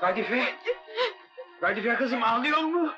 Kadife. Kadife kızım ağlıyor mu?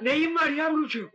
Neyin var yavrucuğum?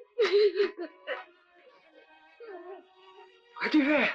Kadife.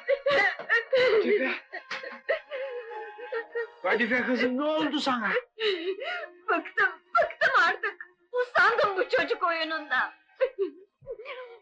Kadife. Kadife kızım ne oldu sana? Bıktım, bıktım artık. Usandım bu çocuk oyunundan.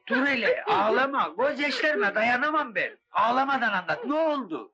Dur hele ağlama. Gözyaşlarına dayanamam ben. Ağlamadan anlat. Ne oldu?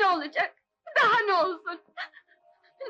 Ne olacak? Daha ne olsun?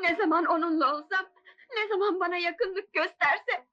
Ne zaman onunla olsam, ne zaman bana yakınlık gösterse...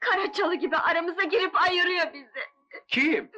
...Karaçalı gibi aramıza girip ayırıyor bizi. Kim?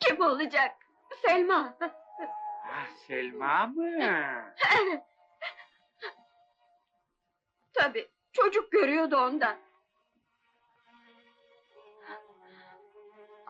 Kim olacak? Selma. Ha, Selma mı? Tabii, çocuk görüyordu ondan.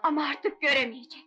Ama artık göremeyecek.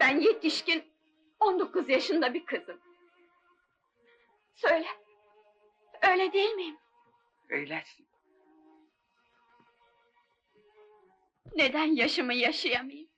Ben yetişkin, 19 yaşında bir kızım. Söyle, öyle değil miyim? Öylesin. Neden yaşımı yaşayamayayım?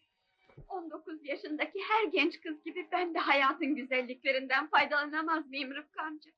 19 yaşındaki her genç kız gibi ben de hayatın güzelliklerinden faydalanamaz mıyım Rıfkı amca?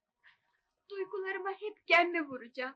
Duygularıma hep gem mi vuracağım?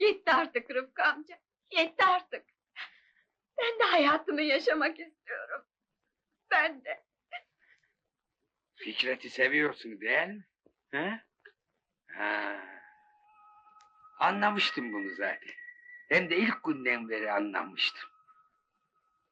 Yetti artık Rıfkı amca, yetti artık. Ben de hayatımı yaşamak istiyorum. Ben de. Fikret'i seviyorsun değil mi? He? Ha. Anlamıştım bunu zaten. Hem de ilk günden beri anlamıştım.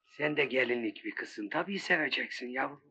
Sen de gelinlik bir kızsın. Tabii seveceksin yavrum.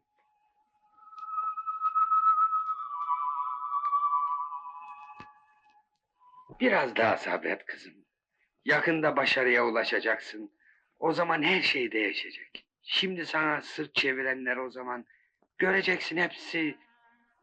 Biraz daha sabret kızım. Yakında başarıya ulaşacaksın. O zaman her şey değişecek. Şimdi sana sırt çevirenler o zaman göreceksin hepsi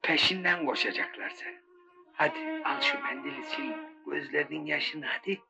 peşinden koşacaklar sen. Hadi al şu mendili sil gözlerinin yaşını hadi.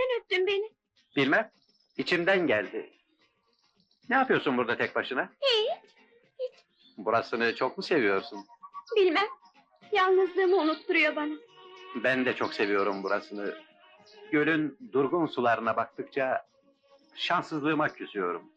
Neden öptün beni? Bilmem. İçimden geldi. Ne yapıyorsun burada tek başına? Hiç, Burasını çok mu seviyorsun? bilmem. Yalnızlığımı unutturuyor bana. Ben de çok seviyorum burasını. Gölün durgun sularına baktıkça şanssızlığıma küsüyorum.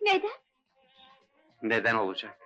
Neden? Neden olacak?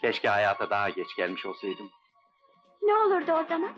Keşke hayata daha geç gelmiş olsaydım. Ne olurdu o zaman?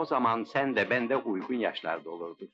O zaman sen de ben de uygun yaşlarda olurduk.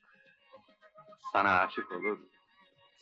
Sana aşık olur,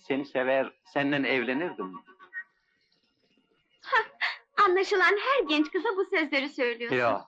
seni sever, seninle evlenirdim. Anlaşılan her genç kıza bu sözleri söylüyorsun. Yo.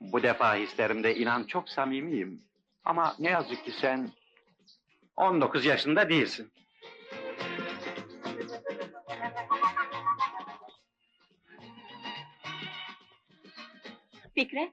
Bu defa hislerimde inan çok samimiyim. Ama ne yazık ki sen 19 yaşında değilsin. Fikret,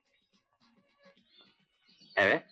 Evet.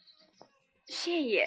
şey...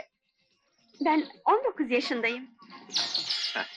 Ben 19 yaşındayım.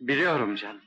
Biliyorum canım.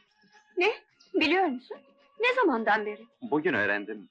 Biliyor musun? Ne zamandan beri? Bugün öğrendim.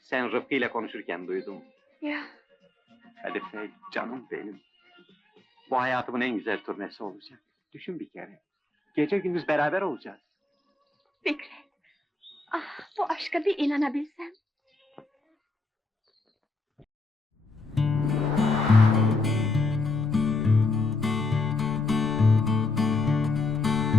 Sen Rıfkı ile konuşurken duydum. Ya, Hadi be canım benim. Bu hayatımın en güzel turnesi olacak. Düşün bir kere. Gece gündüz beraber olacağız. Fikret. Ah, bu aşka bir inanabilsem.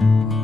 you